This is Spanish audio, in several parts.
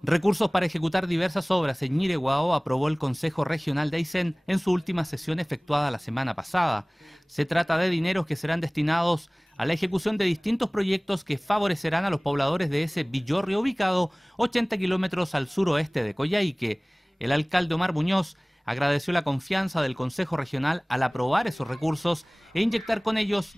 Recursos para ejecutar diversas obras en Ñireguao aprobó el Consejo Regional de Aysén en su última sesión efectuada la semana pasada. Se trata de dineros que serán destinados a la ejecución de distintos proyectos que favorecerán a los pobladores de ese villorrio ubicado 80 kilómetros al suroeste de Coyhaique. El alcalde Omar Muñoz agradeció la confianza del Consejo Regional al aprobar esos recursos e inyectar con ellos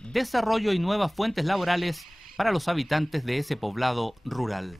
desarrollo y nuevas fuentes laborales para los habitantes de ese poblado rural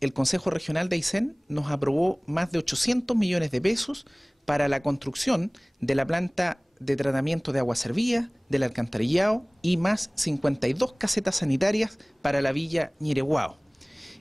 el Consejo Regional de Aysén nos aprobó más de 800 millones de pesos para la construcción de la planta de tratamiento de agua servida, del alcantarillado y más 52 casetas sanitarias para la villa Ñireguao.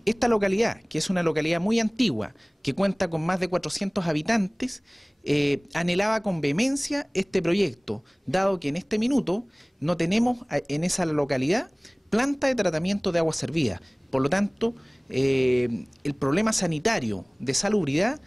Esta localidad, que es una localidad muy antigua, que cuenta con más de 400 habitantes, eh, anhelaba con vehemencia este proyecto, dado que en este minuto no tenemos eh, en esa localidad planta de tratamiento de agua servida. Por lo tanto, eh, el problema sanitario de salubridad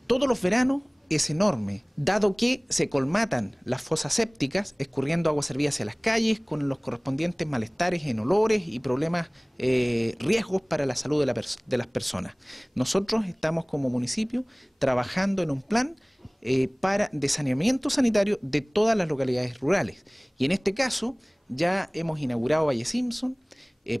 todos los veranos es enorme, dado que se colmatan las fosas sépticas, escurriendo agua servida hacia las calles, con los correspondientes malestares en olores y problemas, eh, riesgos para la salud de, de, las personas. Nosotros estamos como municipio trabajando en un plan eh, para de saneamiento sanitario de todas las localidades rurales. Y en este caso ya hemos inaugurado Valle Simpson, eh,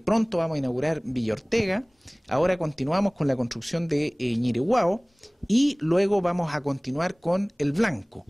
pronto vamos a inaugurar Villa Ortega, ahora continuamos con la construcción de eh, y luego vamos a continuar con El Blanco.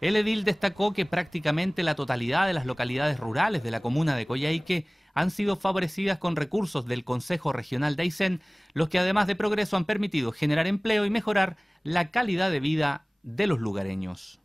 El edil destacó que prácticamente la totalidad de las localidades rurales de la comuna de Coyhaique han sido favorecidas con recursos del Consejo Regional de Aysén, los que además de progreso han permitido generar empleo y mejorar la calidad de vida de los lugareños.